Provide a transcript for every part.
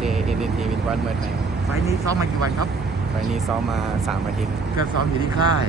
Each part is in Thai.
เจเอ็นทีวินวันเมื่อไทยไฟล์นี้ซ้อมมากี่วันครับไฟล์นี้ซ้อมมาสามอาทิตย์ก็ซ้อมอยู่ที่ค่าย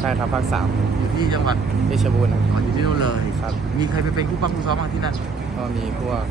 ใช่ครับภาคสามอยู่ที่จังหวัดเพชรบูรณ์ครับอ๋ออยู่ที่นู่นเลยครับ มีใครไปเป็นคู่ปั้มคู่ซ้อมมาที่นั่นก็มีพวก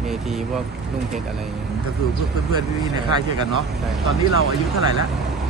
เมทีพวกลุงเพชรอะไรอย่างเงี้ย ก็คือเพื่อนเพื่อนๆพี่ๆในค่ายช่วยกันเนาะ ใช่ครับ ตอนนี้เราอายุเท่าไหร่แล้ว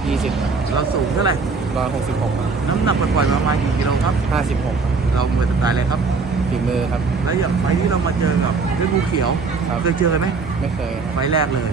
ยี่สิบเราสูงเท่าไหร่ร้อยหกสิบหกน้ำหนักปล่อยๆมาประมาณกี่กิโลครับห้าสิบหกเราเมื่อสไตล์อะไรครับฝีมือครับ แล้วอย่างไฟล์นี้เรามาเจอกับเพชรบูเขียวครับเคยเจอกันไหมไม่เคยครับไฟล์แรกเลย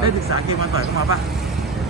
ได้ศึกษาเกมมาต่อยเข้ามาปะ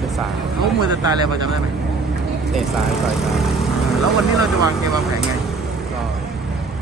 ศึกษาเขามวยสไตล์อะไรประจำได้ไหมเตะซ้ายต่อยซ้ายแล้ววันนี้เราจะวางเกมวางแผนไงก็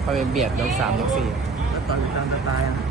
เข้าไปเบียดยกสามยกสี่แล้วต่อยตามสไตล์นะ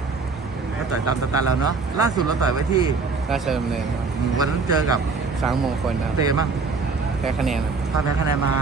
ก็ต่อยตามสไตล์เราเนาะล่าสุดเราต่อยไว้ที่ราชดำเนินครับอืมวันนั้นเจอกับ ช้างมงคลครับเตมั้งแพ้คะแนนครับพาแพ้คะแนนมา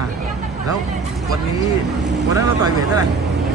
แล้ววันนี้วันนั้นเราต่อยเวทเท่าไหร่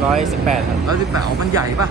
ร้อยสิบแปดครับร้อยสิบแปดมันใหญ่ปะ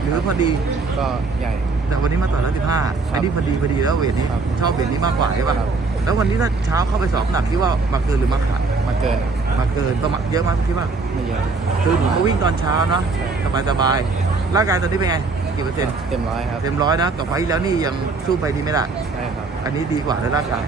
หรือพอดีก็ใหญ่ แต่วันนี้มาต่อยร้อยสิบห้าครับอันนี้พอดีพอดีแล้วเวทนี้ ครับชอบเวทนี้มากกว่าใช่ปะครับ แล้ววันนี้ถ้าเช้าเข้าไปสอบหนักคิดว่ามาเกินหรือมาขาดมาเกินครับมาเกินประมาณเยอะมากคิดว่าไม่เยอะ คือหนูเขาวิ่งตอนเช้าเนาะสบายสบายๆร่างกายตอนนี้เป็นไง กี่เปอร์เซ็นต์เต็มร้อยครับ เต็มร้อยนะต่อไปที่แล้วนี่ยังสู้ไปดีไม่ได้ใช่ครับ อันนี้ดีกว่าในร่างกาย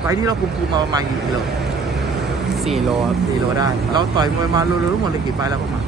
ไฟล์ที่เราคุมคุมมาประมาณกี่กิโลสี่โลครับสี่โลได้ เราต่อยมวยมารวมๆทั้งหมดเลยกี่ไฟล์แล้วประมาณ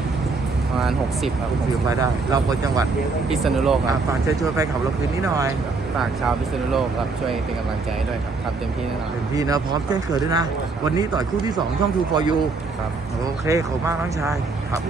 ประมาณหกสิบครับสี่ไฟล์ได้ เราคนจังหวัดพิษณุโลกคอะรับฝากเชิญชวนแฟนขับเราคืนนี้หน่อยฝากชาวพิษณุโลกครับช่วยเป็นกำลังใจให้ด้วยครับทำเต็มที่แน่นอนเต็มที่นะพร้อมแจ้งเกิดด้วยนะ วันนี้ต่อยคู่ที่ 2 ช่อง2 for you ครับโอเคขอบคุณมากน้องชายครับ